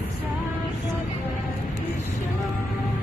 你找的快乐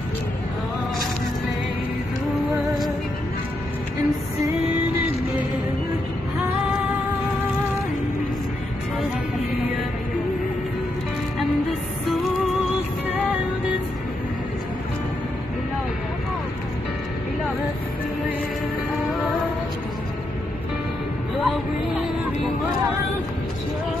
weary world.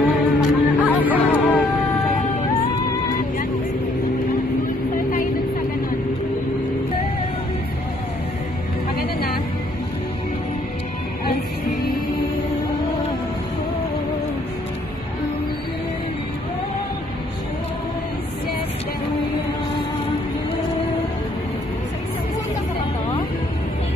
you.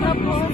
Tapos,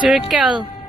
Circle.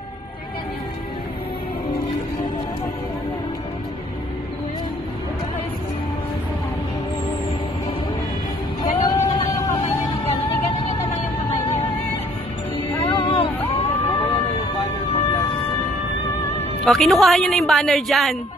O, kinukuha nyo na yung banner dyan.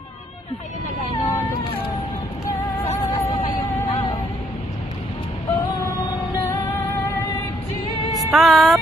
Stop!